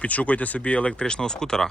Підшукуйте собі електричного скутера.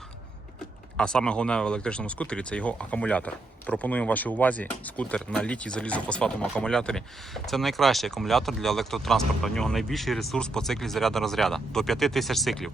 А саме головне в електричному скутері це його акумулятор. Пропонуємо вашій увазі скутер на літій залізофосфатному акумуляторі. Це найкращий акумулятор для електротранспорту. В нього найбільший ресурс по циклі заряду розряду до 5000 циклів.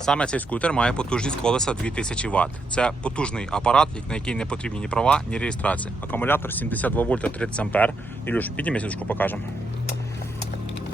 Саме цей скутер має потужність колеса 2000 Вт. Це потужний апарат, на який не потрібні ні права, ні реєстрація. Акумулятор 72 вольта 30 А. Ілюш, сідушку покажемо.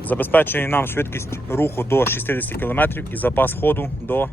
Забезпечує нам швидкість руху до 60 км і запас ходу до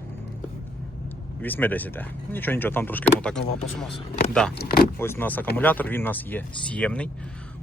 80. Нічого, нічого, там трошки ну так. Нова пластмаса. Да. Ось у нас акумулятор, він у нас є с'ємний.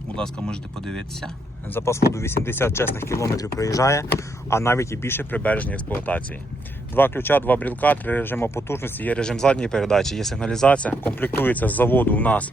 Будь ласка, можете подивитися. Запас ходу 80 чесних кілометрів проїжджає, а навіть і більше при бережній експлуатації. Два ключа, два брілка, три режими потужності, є режим задньої передачі, є сигналізація. Комплектується з заводу у нас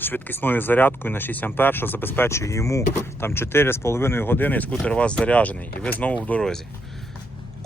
швидкісною зарядкою на 6 А, що забезпечує йому там 4,5 години і скутер у вас заряджений, і ви знову в дорозі.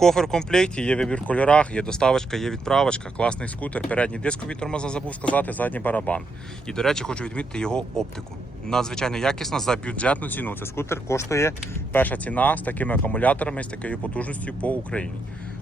Кофер в комплекті, є вибір в кольорах, є доставочка, є відправочка, класний скутер, передні дискові тормоза забув сказати, задній барабан. І, до речі, хочу відмітити його оптику. Надзвичайно якісна за бюджетну ціну. Цей скутер коштує перша ціна з такими акумуляторами, з такою потужністю по Україні.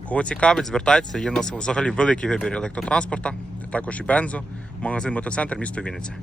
Кого цікавить, звертайтеся, є у нас взагалі великий вибір електротранспорта, також і бензо, магазин мотоцентр, місто Вінниця.